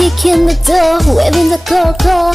Kicking the door, waving the go-go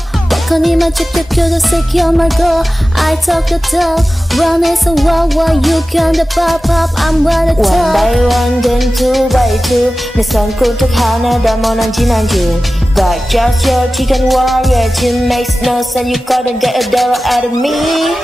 balcony만 쭉쭉 펴도 secure my door I talk the talk, run as a wall while you can the pop pop I'm what the One talk by one, then two by two 내 손끝 하나다 모난 지난주 Got just your chicken warrior It makes no sense You gotta get a dollar out of me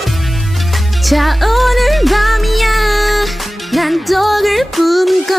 자 오늘 밤이야 난 독을 품고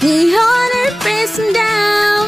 네 혼을 pressing down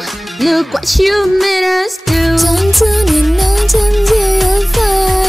Look what you made us do. Time turning on, time to fire.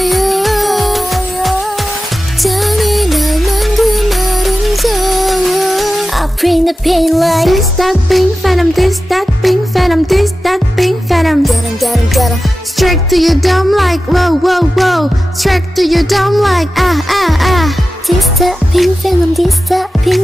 Bring the pain like This that pink venom, this that pink venom, this that pink venom. Get him, get him, get him. Strike to your dome like whoa, whoa, whoa. Strike to your dumb like ah, ah, ah. This that pink phantom, this that pink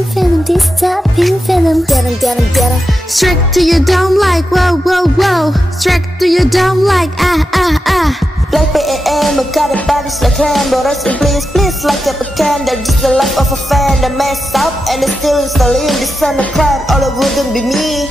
Straight to your dome like whoa whoa whoa. Straight to your dome like ah ah ah. Black B&M, I got a body like clam But us in please, please like a pecan They're just the life of a fan They mess up and they still installing This kind of crime, all it wouldn't be me.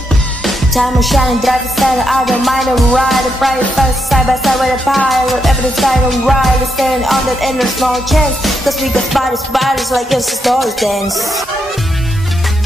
Time is shining, drive the side, I don't mind a ride. A bright first side by side with a pile. Everything's time I'm We're standing on that there's small chance. Cause we got spiders, spiders like it's a story dance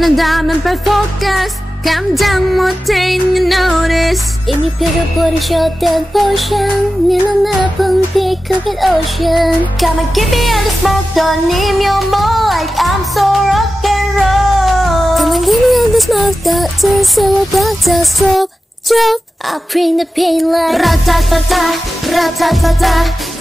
원한다면 빨리 focus 감당 못해 you notice 이미 펴져버린 shutdown potion 네 눈 아픈 pick up an ocean Come and give me all the smoke Don't need me more like I'm so rock and roll Come on give me all the smoke that just so about just drop, drop I bring the pain like Ratatata Ratatata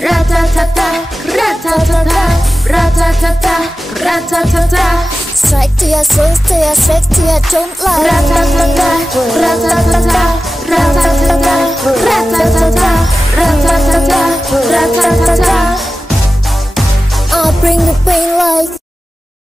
Ratatata Ratatata Ratatata Ratatata Strike to your soul, to your strength, to your don't like